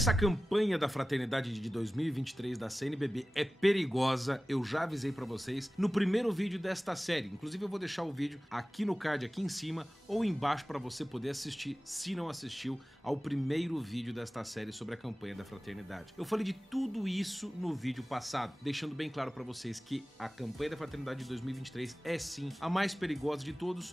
Essa campanha da fraternidade de 2023 da CNBB é perigosa, eu já avisei para vocês no primeiro vídeo desta série. Inclusive eu vou deixar o vídeo aqui no card aqui em cima ou embaixo para você poder assistir, se não assistiu, ao primeiro vídeo desta série sobre a campanha da fraternidade. Eu falei de tudo isso no vídeo passado, deixando bem claro para vocês que a campanha da fraternidade de 2023 é sim a mais perigosa de todos,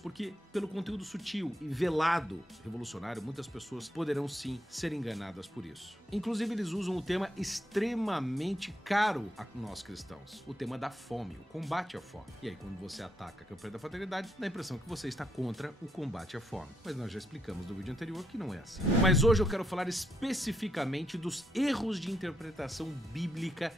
porque pelo conteúdo sutil e velado revolucionário, muitas pessoas poderão sim ser enganadas por isso. Inclusive, eles usam o tema extremamente caro a nós cristãos: o tema da fome, o combate à fome. E aí, quando você ataca a campanha da fraternidade, dá a impressão que você está contra o combate à fome. Mas nós já explicamos no vídeo anterior que não é assim. Mas hoje eu quero falar especificamente dos erros de interpretação bíblica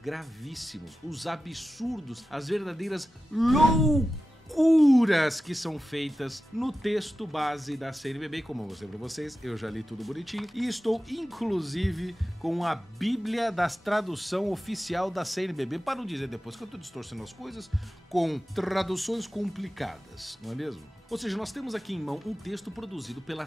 gravíssimos, os absurdos, as verdadeiras loucuras que são feitas no texto base da CNBB, como eu mostrei para vocês, eu já li tudo bonitinho e estou inclusive com a Bíblia da tradução oficial da CNBB, para não dizer depois que eu estou distorcendo as coisas, com traduções complicadas, não é mesmo? Ou seja, nós temos aqui em mão um texto produzido pela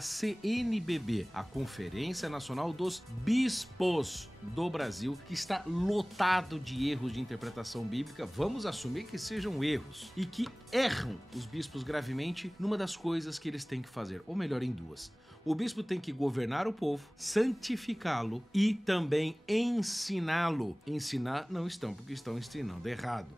CNBB, a Conferência Nacional dos Bispos do Brasil, que está lotado de erros de interpretação bíblica. Vamos assumir que sejam erros e que erram os bispos gravemente numa das coisas que eles têm que fazer, ou melhor, em duas o bispo tem que governar o povo, santificá-lo e também ensiná-lo. Ensinar não estão, porque estão ensinando errado.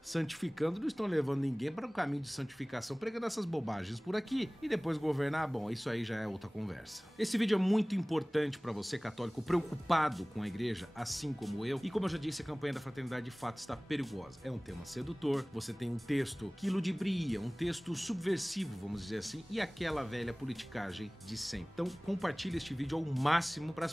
Santificando não estão levando ninguém para o caminho de santificação, pregando essas bobagens por aqui. E depois governar, bom, isso aí já é outra conversa. Esse vídeo é muito importante para você, católico, preocupado com a igreja, assim como eu. E como eu já disse, a campanha da fraternidade de fato está perigosa. É um tema sedutor, você tem um texto que ludibria, um texto subversivo, vamos dizer assim, e aquela velha politicagem de sempre. Então, compartilhe este vídeo ao máximo para as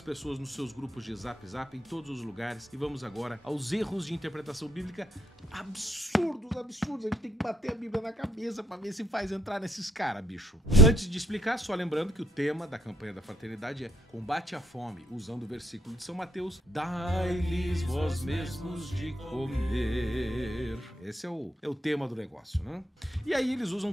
pessoas nos seus grupos de Zap Zap, em todos os lugares. E vamos agora aos erros de interpretação bíblica absurdos, absurdos. A gente tem que bater a Bíblia na cabeça para ver se faz entrar nesses caras, bicho. Antes de explicar, só lembrando que o tema da campanha da fraternidade é combate à fome, usando o versículo de São Mateus, dai-lhes vós mesmos de comer. Esse é o, é o tema do negócio, né? E aí eles usam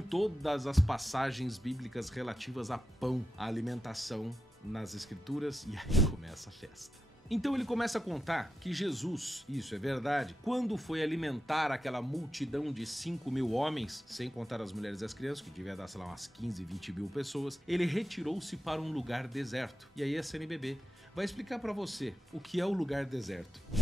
todas as passagens bíblicas relativas a pão, a alimentação nas escrituras e aí começa a festa. Então ele começa a contar que Jesus, isso é verdade, quando foi alimentar aquela multidão de 5 mil homens, sem contar as mulheres e as crianças, que devia dar, sei lá, umas 15, 20 mil pessoas, ele retirou-se para um lugar deserto. E aí a CNBB vai explicar para você o que é o lugar deserto.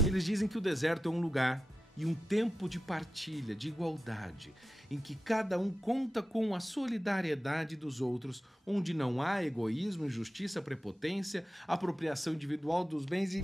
Eles dizem que o deserto é um lugar e um tempo de partilha, de igualdade, em que cada um conta com a solidariedade dos outros, onde não há egoísmo, injustiça, prepotência, apropriação individual dos bens e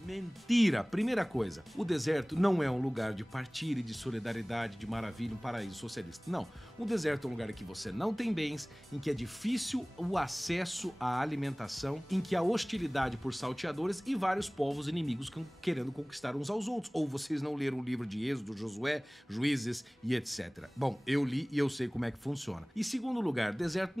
Mentira! Primeira coisa, o deserto não é um lugar de partilha, de solidariedade, de maravilha, um paraíso socialista. Não. O deserto é um lugar em que você não tem bens, em que é difícil o acesso à alimentação, em que há hostilidade por salteadores e vários povos inimigos querendo conquistar uns aos outros. Ou vocês não leram o livro de Êxodo, Josué, Juízes e etc. Bom, eu li e eu sei como é que funciona. E segundo lugar, deserto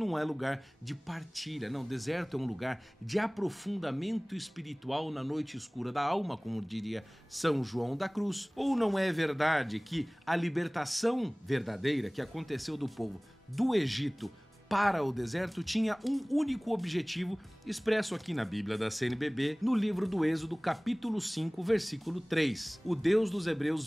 não é lugar de partilha. Não, deserto é um lugar de aprofundamento espiritual na noite escura da alma, como diria São João da Cruz? Ou não é verdade que a libertação verdadeira que aconteceu do povo do Egito para o deserto tinha um único objetivo expresso aqui na Bíblia da CNBB, no livro do Êxodo, capítulo 5, versículo 3. O Deus dos Hebreus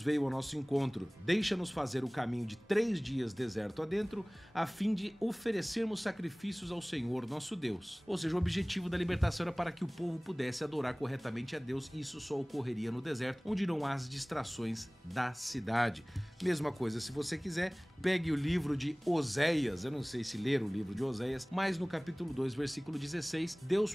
veio ao nosso encontro, deixa-nos fazer o caminho de três dias deserto adentro, a fim de oferecermos sacrifícios ao Senhor nosso Deus. Ou seja, o objetivo da libertação era para que o povo pudesse adorar corretamente a Deus, e isso só ocorreria no deserto, onde não há as distrações da cidade. Mesma coisa, se você quiser, pegue o livro de Oséias, eu não sei se ler o livro de Oséias, mas no capítulo 2, versículo 16, Deus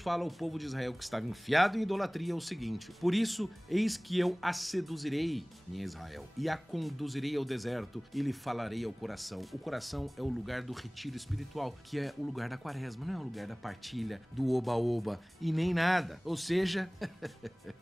fala ao povo de Israel que estava enfiado em idolatria o seguinte: Por isso, eis que eu a seduzirei em Israel e a conduzirei ao deserto e lhe falarei ao coração. O coração é o lugar do retiro espiritual, que é o lugar da quaresma, não é o lugar da partilha, do oba-oba e nem nada. Ou seja,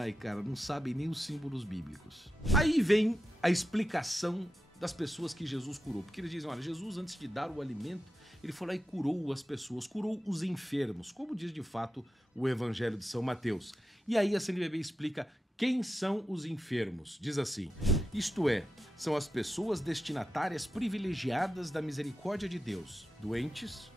ai cara, não sabem nem os símbolos bíblicos. Aí vem a explicação das pessoas que Jesus curou, porque eles dizem: olha, Jesus antes de dar o alimento ele foi lá e curou as pessoas, curou os enfermos, como diz de fato o Evangelho de São Mateus. E aí a CNBB explica Quem são os enfermos? Diz assim: isto é, são as pessoas destinatárias privilegiadas da misericórdia de Deus, doentes,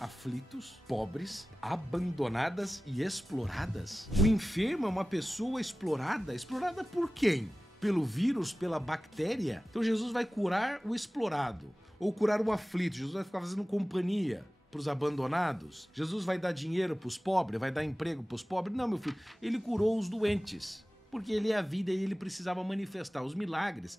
aflitos, pobres, abandonadas e exploradas. O enfermo é uma pessoa explorada. Explorada por quem? Pelo vírus, pela bactéria? Então Jesus vai curar o explorado ou curar o aflito. Jesus vai ficar fazendo companhia para os abandonados. Jesus vai dar dinheiro para os pobres, vai dar emprego para os pobres. Não, meu filho, ele curou os doentes porque ele é a vida e ele precisava manifestar. Os milagres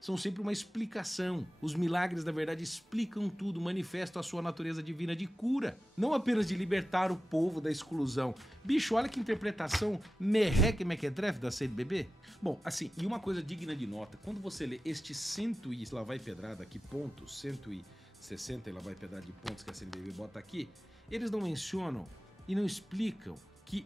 são sempre uma explicação. Os milagres, na verdade, explicam tudo, manifestam a sua natureza divina de cura, não apenas de libertar o povo da exclusão. Bicho, olha que interpretação merreque mequetrefe da CNBB. Bom, assim, e uma coisa digna de nota, quando você lê este cento e lá vai pedrada aqui, pontos, 160 e lá vai pedrada de pontos que a CNBB bota aqui, eles não mencionam e não explicam que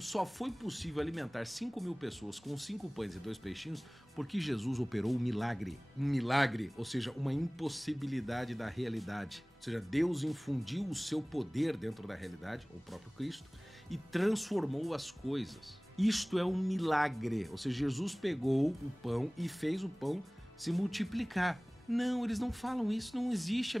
só foi possível alimentar 5 mil pessoas com cinco pães e dois peixinhos porque Jesus operou um milagre. Um milagre, ou seja, uma impossibilidade da realidade. Ou seja, Deus infundiu o seu poder dentro da realidade, o próprio Cristo, e transformou as coisas. Isto é um milagre. Ou seja, Jesus pegou o pão e fez o pão se multiplicar. Não, eles não falam isso, não existe a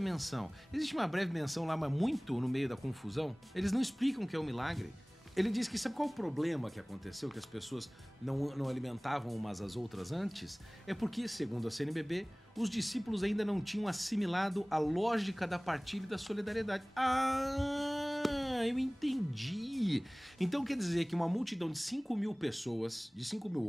menção. Existe uma breve menção lá, mas muito no meio da confusão. Eles não explicam que é um milagre. Ele diz que sabe qual o problema que aconteceu, que as pessoas não, não alimentavam umas às outras antes? É porque, segundo a CNBB, os discípulos ainda não tinham assimilado a lógica da partilha e da solidariedade. Ah, eu entendi. Então quer dizer que uma multidão de 5 mil pessoas, de 5 mil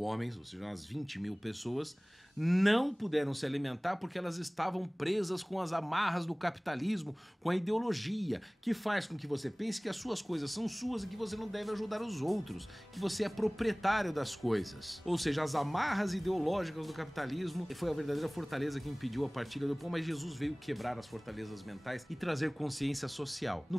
homens, ou seja, umas 20 mil pessoas, não puderam se alimentar porque elas estavam presas com as amarras do capitalismo, com a ideologia, que faz com que você pense que as suas coisas são suas e que você não deve ajudar os outros, que você é proprietário das coisas. Ou seja, as amarras ideológicas do capitalismo foi a verdadeira fortaleza que impediu a partilha do pão, mas Jesus veio quebrar as fortalezas mentais e trazer consciência social. No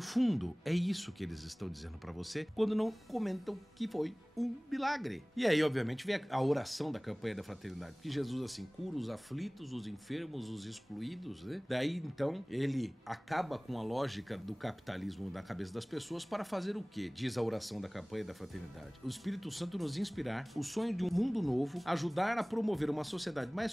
fundo, é isso que eles estão dizendo para você quando não comentam que foi um milagre. E aí, obviamente, vem a oração da campanha da fraternidade, porque Jesus assim, cura os aflitos, os enfermos, os excluídos, né? Daí então ele acaba com a lógica do capitalismo na cabeça das pessoas para fazer o quê? Diz a oração da campanha da fraternidade. O Espírito Santo nos inspirar, o sonho de um mundo novo, ajudar a promover uma sociedade mais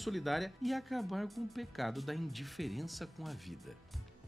solidária e acabar com o pecado da indiferença com a vida.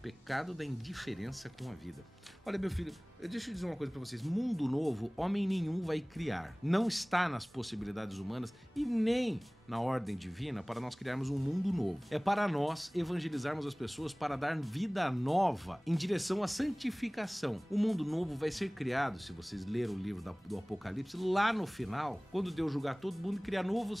Pecado da indiferença com a vida. Olha, meu filho, deixa eu dizer uma coisa para vocês. Mundo novo, homem nenhum vai criar. Não está nas possibilidades humanas e nem na ordem divina para nós criarmos um mundo novo. É para nós evangelizarmos as pessoas para dar vida nova em direção à santificação. O mundo novo vai ser criado, se vocês leram o livro do Apocalipse, lá no final, quando Deus julgar todo mundo e criar novos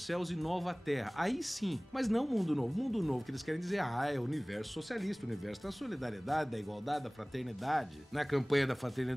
céus e nova terra. Aí sim, mas não mundo novo. Mundo novo que eles querem dizer, ah, é o universo socialista, o universo da solidariedade, da igualdade, da fraternidade. Na campanha da fraternidade,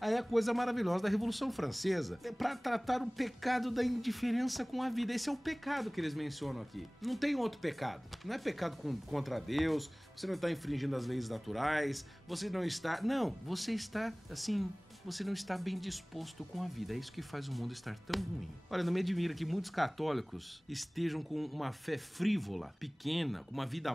aí é a coisa maravilhosa da Revolução Francesa. É para tratar o pecado da indiferença com a vida. Esse é o pecado pecado que eles mencionam aqui. Não tem outro pecado. Não é pecado com, contra Deus, você não está infringindo as leis naturais, você não está. Não, você está assim. Você não está bem disposto com a vida. É isso que faz o mundo estar tão ruim. Olha, não me admira que muitos católicos estejam com uma fé frívola, pequena, com uma vida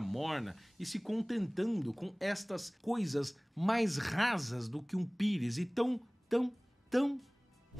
morna e se contentando com estas coisas mais rasas do que um pires e tão, tão, tão,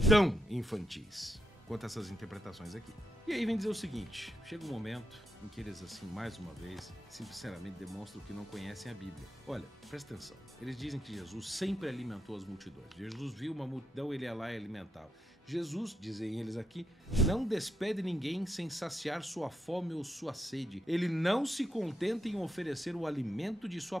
tão infantis quanto essas interpretações aqui. E aí vem dizer o seguinte: chega um momento em que eles, assim, mais uma vez, sinceramente demonstram que não conhecem a Bíblia. Olha, presta atenção. Eles dizem que Jesus sempre alimentou as multidões. Jesus viu uma multidão, ele ia lá e alimentava. Jesus, dizem eles aqui, não despede ninguém sem saciar sua fome ou sua sede. Ele não se contenta em oferecer o alimento de sua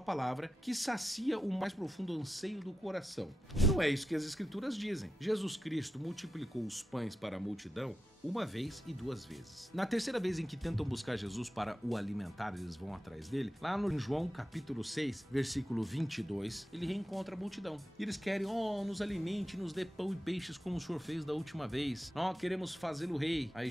palavra, que sacia o mais profundo anseio do coração. Não é isso que as escrituras dizem. Jesus Cristo multiplicou os pães para a multidão uma vez e duas vezes. Na terceira vez em que tentam buscar Jesus para o alimentar, eles vão atrás dele. Lá no João capítulo 6, versículo 22, ele reencontra a multidão. E eles querem, oh, nos alimente, nos dê pão e peixes como o Senhor fez da última vez. Oh, queremos fazê-lo rei. Aí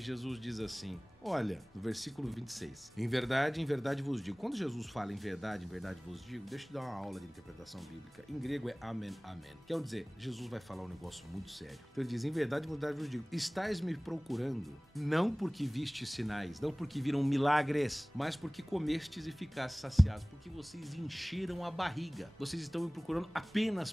Jesus diz assim: Olha, no versículo 26. Em verdade, em verdade vos digo. Quando Jesus fala em verdade, em verdade vos digo, deixa eu dar uma aula de interpretação bíblica. Em grego é amen, amen. Quer dizer, Jesus vai falar um negócio muito sério. Então ele diz: em verdade, em verdade vos digo, estáis me procurando, não porque viste sinais, não porque viram milagres, mas porque comestes e ficaste saciados, porque vocês encheram a barriga. Vocês estão me procurando apenas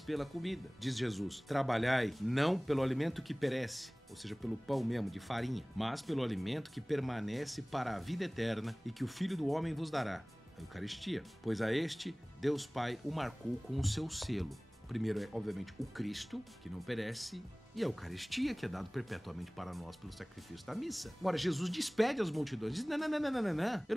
pela comida. Diz Jesus: trabalhai não pelo alimento que perece, ou seja, pelo pão mesmo, de farinha, mas pelo alimento que permanece para a vida eterna e que o Filho do Homem vos dará, a Eucaristia. Pois a este, Deus Pai o marcou com o seu selo. Primeiro é, obviamente, o Cristo, que não perece, e a Eucaristia, que é dado perpetuamente para nós pelo sacrifício da missa. Agora, Jesus despede as multidões, diz: não, não, não, não, não, não, eu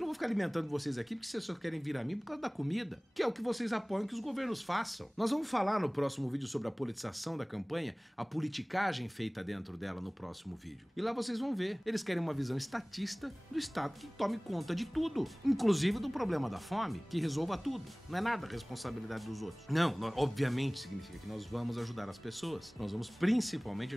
não vou ficar alimentando vocês aqui porque vocês só querem vir a mim por causa da comida, que é o que vocês apoiam que os governos façam. Nós vamos falar no próximo vídeo sobre a politização da campanha, a politicagem feita dentro dela no próximo vídeo. E lá vocês vão ver, eles querem uma visão estatista do Estado que tome conta de tudo, inclusive do problema da fome, que resolva tudo. Não é nada responsabilidade dos outros. Não, obviamente significa que nós vamos ajudar as pessoas. Nós vamos principalmente principalmente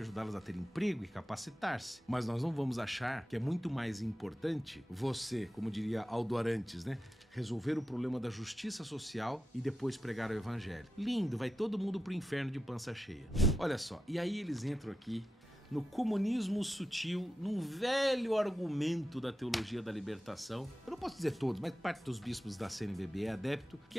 ajudá-las a ter emprego e capacitar-se. Mas nós não vamos achar que é muito mais importante você, como diria Aldo Arantes, né? resolver o problema da justiça social e depois pregar o evangelho. Lindo, vai todo mundo pro inferno de pança cheia. Olha só, e aí eles entram aqui no comunismo sutil, num velho argumento da teologia da libertação. Eu não posso dizer todos, mas parte dos bispos da CNBB é adepto, que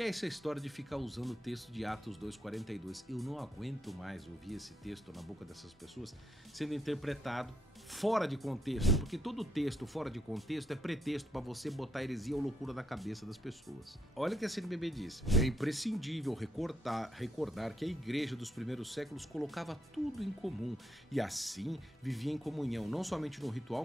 é essa história de ficar usando o texto de Atos 2,42. Eu não aguento mais ouvir esse texto na boca dessas pessoas sendo interpretado fora de contexto, porque todo texto fora de contexto é pretexto para você botar heresia ou loucura na cabeça das pessoas. Olha o que a CNBB disse. É imprescindível recordar, recordar que a igreja dos primeiros séculos colocava tudo em comum e assim vivia em comunhão, não somente no ritual,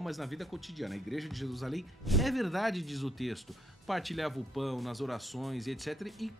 mas na vida cotidiana. A igreja de Jerusalém é verdade, diz o texto. Partilhava o pão nas orações etc. E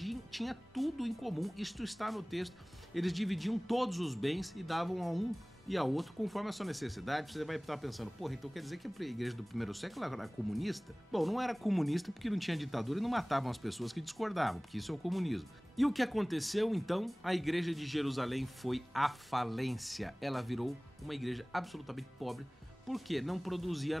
tinha tudo em comum. Isto está no texto. Eles dividiam todos os bens e davam a um e a outro conforme a sua necessidade. Você vai estar pensando, porra, então quer dizer que a igreja do primeiro século era comunista? Bom, não era comunista porque não tinha ditadura e não matavam as pessoas que discordavam, porque isso é o comunismo. E o que aconteceu então? A igreja de Jerusalém foi à falência. Ela virou uma igreja absolutamente pobre porque não produzia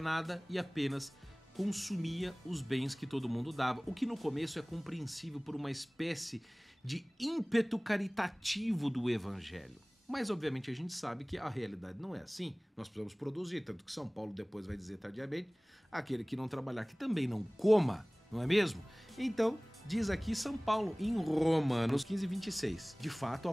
nada e apenas consumia os bens que todo mundo dava, o que no começo é compreensível por uma espécie de ímpeto caritativo do evangelho. Mas, obviamente, a gente sabe que a realidade não é assim. Nós precisamos produzir, tanto que São Paulo depois vai dizer tardiamente: aquele que não trabalhar, que também não coma, não é mesmo? Então, diz aqui São Paulo, em Romanos 15, 26. De fato, a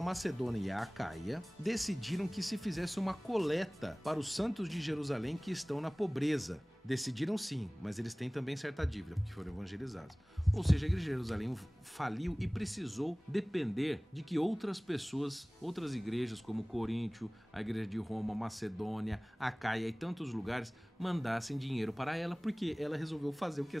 Macedônia e a Acaia decidiram que se fizesse uma coleta para os santos de Jerusalém que estão na pobreza. Decidiram sim, mas eles têm também certa dívida, porque foram evangelizados. Ou seja, a igreja de Jerusalém faliu e precisou depender de que outras pessoas, outras igrejas como Coríntio, a igreja de Roma, Macedônia, Acaia e tantos lugares mandassem dinheiro para ela, porque ela resolveu fazer o que a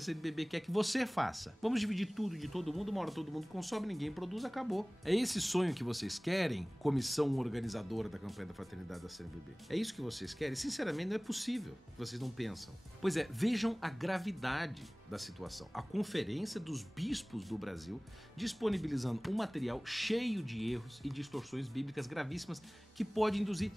CNBB quer que você faça. Vamos dividir tudo de todo mundo, uma hora todo mundo consome, ninguém produz, acabou. É esse sonho que vocês querem, comissão organizadora da campanha da fraternidade da CNBB? É isso que vocês querem? Sinceramente, não é possível. Vocês não pensam. Pois é, vejam a gravidade da situação. A Conferência dos Bispos do Brasil disponibilizando um material cheio de erros e distorções bíblicas gravíssimas que pode induzir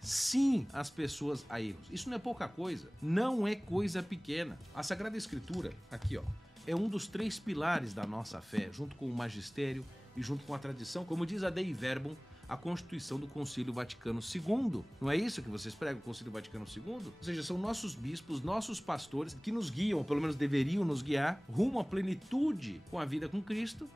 sim as pessoas a erros. Isso não é pouca coisa, não é coisa pequena. A Sagrada Escritura, aqui ó, é um dos três pilares da nossa fé, junto com o magistério e junto com a tradição, como diz a Dei Verbum, a Constituição do Concílio Vaticano II. Não é isso que vocês pregam, o Concílio Vaticano II? Ou seja, são nossos bispos, nossos pastores que nos guiam, ou pelo menos deveriam nos guiar, rumo à plenitude com a vida com Cristo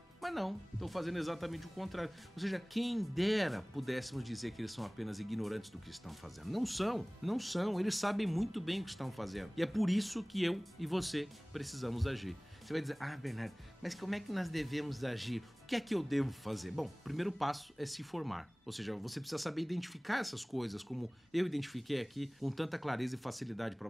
mas não, estão fazendo exatamente o contrário. Ou seja, quem dera pudéssemos dizer que eles são apenas ignorantes do que estão fazendo. Não são, não são. Eles sabem muito bem o que estão fazendo. E é por isso que eu e você precisamos agir. Você vai dizer, ah, Bernardo, mas como é que nós devemos agir? Que é que eu devo fazer? Bom, primeiro passo é se formar. Ou seja, você precisa saber identificar essas coisas, como eu identifiquei aqui com tanta clareza e facilidade para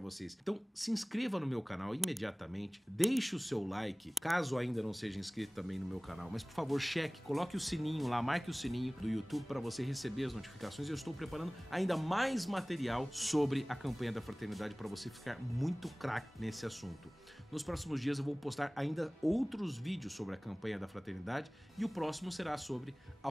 vocês. Então, se inscreva no meu canal imediatamente, deixe o seu like, caso ainda não seja inscrito também no meu canal, mas por favor, cheque, coloque o sininho lá, marque o sininho do YouTube para você receber as notificações. Eu estou preparando ainda mais material sobre a campanha da fraternidade para você ficar muito craque nesse assunto. Nos próximos dias eu vou postar ainda outros vídeos sobre a campanha da fraternidade e o próximo será sobre a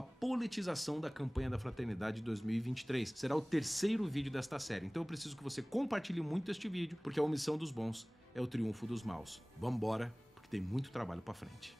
politização da campanha da fraternidade 2023. Será o terceiro vídeo desta série, então eu preciso que você compartilhe muito este vídeo, porque a omissão dos bons é o triunfo dos maus. Vambora, porque tem muito trabalho para frente.